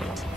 clase.